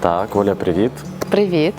Так, Оля, привіт. Привіт.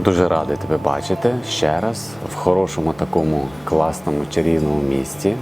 Дуже радий тебе бачити ще раз в хорошому такому класному чарівному місті.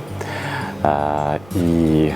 Е, і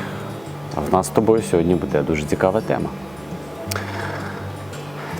в нас з тобою сьогодні буде дуже цікава тема.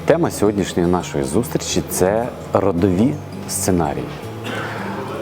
Тема сьогоднішньої нашої зустрічі це родові сценарії.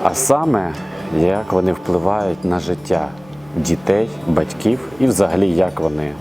А саме, як вони впливають на життя дітей, батьків і взагалі як вони,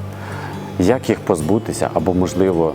як їх позбутися, або, можливо,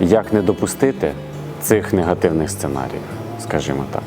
як не допустити цих негативних сценаріїв, скажімо так.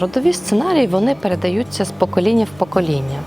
Родові сценарії вони передаються з покоління в покоління.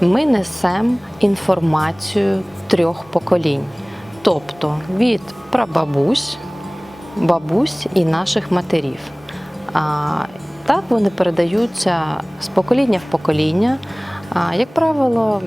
Ми несемо інформацію трьох поколінь, тобто від прабабусь, бабусь і наших матерів. А, так вони передаються з покоління в покоління. Як правило,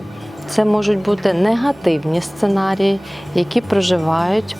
це можуть бути негативні сценарії, які проживають,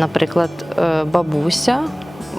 наприклад, е, бабуся,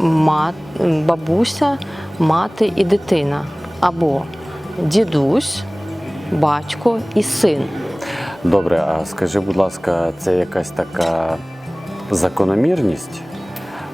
мат, бабуся, мати і дитина, або дідусь, батько і син. Добре, а скажи, будь ласка, це якась така закономірність,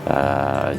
е,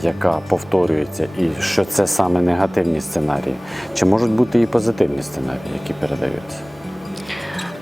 яка повторюється, і що це саме негативні сценарії? Чи можуть бути і позитивні сценарії, які передаються?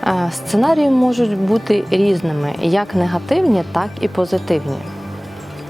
Е, Сценарії можуть бути різними, як негативні, так і позитивні.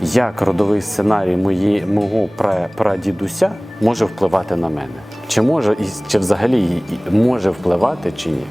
Як родовий сценарій мої, мого прадідуся може впливати на мене? Чи може чи взагалі може впливати, чи ні?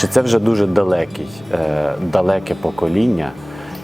Чи це вже дуже далекий, е, далеке покоління,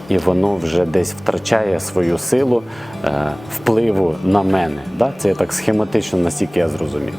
і воно вже десь втрачає свою силу е, впливу на мене? Да? Це я так схематично, наскільки я зрозумів.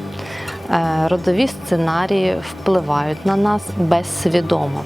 Е, Родові сценарії впливають на нас безсвідомо.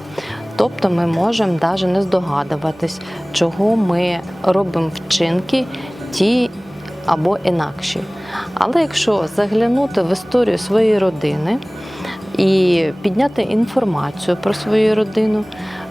Тобто ми можемо навіть не здогадуватись, чого ми робимо вчинки ті або інакші. Але якщо заглянути в історію своєї родини і підняти інформацію про свою родину,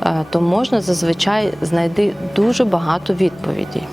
е, то можна зазвичай знайти дуже багато відповідей.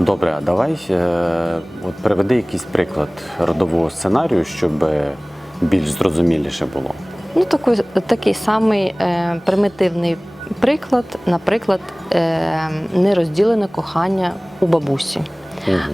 Добре, а давай е, от приведи якийсь приклад родового сценарію, щоб е, більш зрозуміліше було. Ну, такий, такий самий е, примітивний приклад, наприклад, е, нерозділене кохання у бабусі.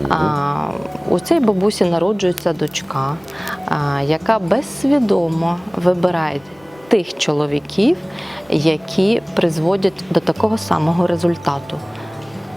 А, у цій бабусі народжується дочка, а, яка безсвідомо вибирає тих чоловіків, які призводять до такого самого результату.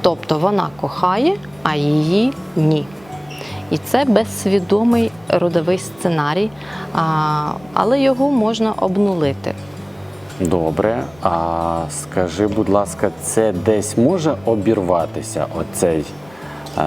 Тобто вона кохає, а її ні. І це безсвідомий родовий сценарій, але його можна обнулити. Добре, а скажи, будь ласка, це десь може обірватися оцей е,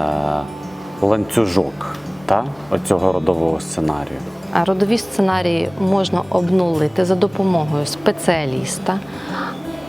ланцюжок та, оцього родового сценарію? Родові сценарії можна обнулити за допомогою спеціаліста,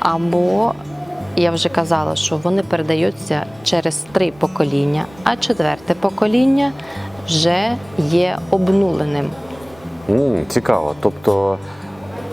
або я вже казала, що вони передаються через три покоління, а четверте покоління вже є обнуленим. М, цікаво. Тобто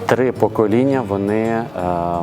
три покоління вони е,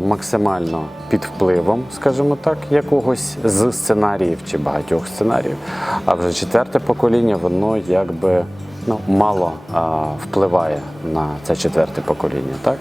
максимально під впливом, скажімо так, якогось з сценаріїв чи багатьох сценаріїв. А вже четверте покоління, воно якби ну, мало е, впливає на це четверте покоління, так?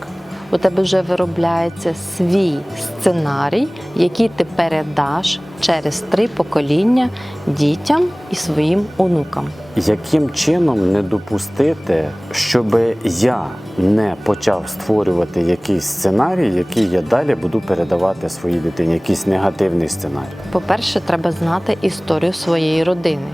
У тебе вже виробляється свій сценарій, який ти передаш через три покоління дітям і своїм онукам. Яким чином не допустити, щоб я не почав створювати якийсь сценарій, який я далі буду передавати своїй дитині, якийсь негативний сценарій? По-перше, треба знати історію своєї родини.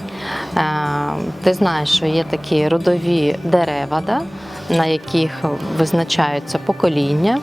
Е, Ти знаєш, що є такі родові дерева, да, на яких визначаються покоління.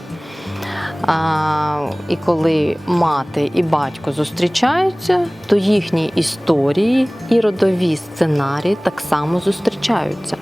А, і коли мати і батько зустрічаються, то їхні історії і родові сценарії так само зустрічаються.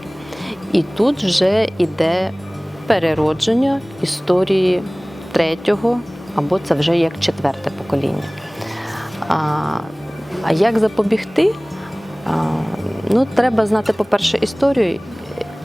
І тут вже йде переродження історії третього, або це вже як четверте покоління. А, а як запобігти? А, ну, треба знати, по-перше, історію,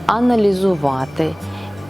аналізувати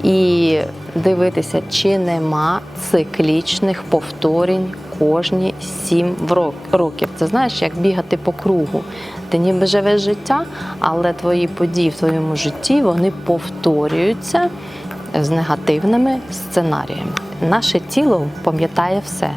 і дивитися, чи нема циклічних повторень кожні сім років. Це знаєш, як бігати по кругу. Ти ніби живеш життя, але твої події в твоєму житті вони повторюються з негативними сценаріями. Наше тіло пам'ятає все.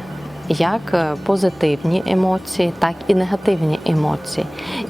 як е, позитивні емоції, так і негативні емоції.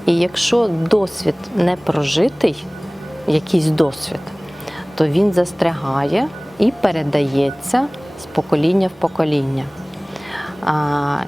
І якщо досвід не прожитий, якийсь досвід, то він застрягає і передається з покоління в покоління.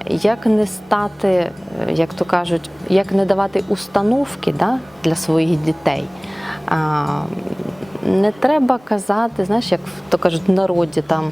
Як не стати, е, як то кажуть, як не давати установки да, для своїх дітей. Не треба казати, знаєш, як то кажуть в народі там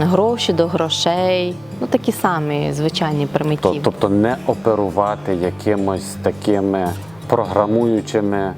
гроші до грошей, ну такі самі звичайні примітивні. Тобто не оперувати якимось такими програмуючими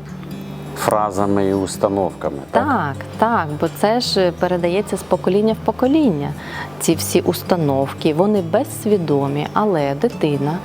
фразами і установками. Так, так, бо це ж передається з покоління в покоління. Ці всі установки, вони безсвідомі, але дитина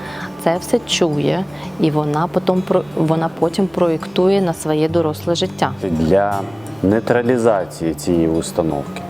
це все чує і вона потім вона потім проєктує на своє доросле життя. Для нейтралізації цієї установки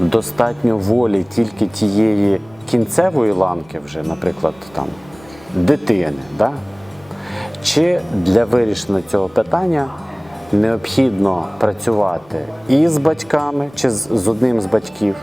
достатньо волі тільки тієї кінцевої ланки, вже, наприклад, там, дитини. Да? Чи для вирішення цього питання необхідно працювати і з батьками, чи з, одним з батьків,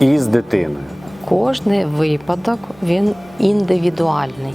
і з дитиною? Кожний випадок він індивідуальний.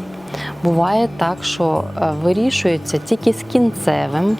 Буває так, що е, вирішується тільки з кінцевим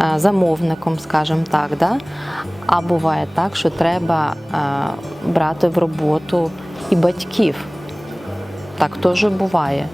е, замовником, скажімо так, да? а буває так, що треба е, брати в роботу і батьків. Так теж буває.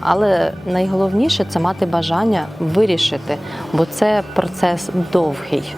Але найголовніше це мати бажання вирішити, бо це процес довгий,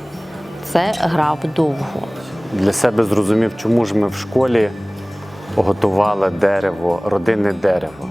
це гра вдовгу. Для себе зрозумів, чому ж ми в школі готували дерево, родинне дерево.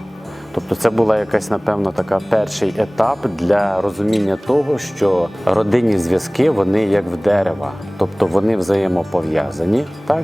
Тобто це була якась, напевно, така перший етап для розуміння того, що родинні зв'язки вони як в дерева, тобто вони взаємопов'язані, так?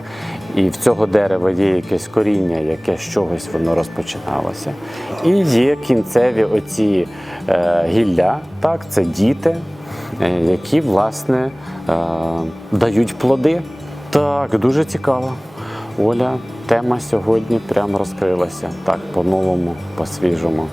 І в цього дерева є якесь коріння, яке з чогось воно розпочиналося. І є кінцеві оці е, гілля, так, це діти, е, які власне е, дають плоди. Так, дуже цікаво. Оля, тема сьогодні прямо розкрилася. Так, по-новому, по-свіжому.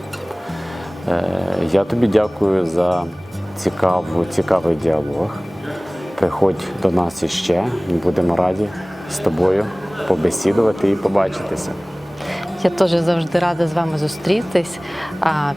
Е, я тобі дякую за цікаву, цікавий діалог. Приходь до нас іще, і будемо раді з тобою побесідувати і побачитися. Я теж завжди рада з вами зустрітись.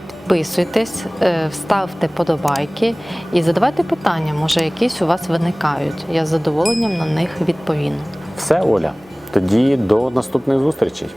Підписуйтесь, е, ставте подобайки і задавайте питання, може якісь у вас виникають. Я з задоволенням на них відповім. Все, Оля. Тоді до наступних зустрічей.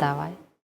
Давай.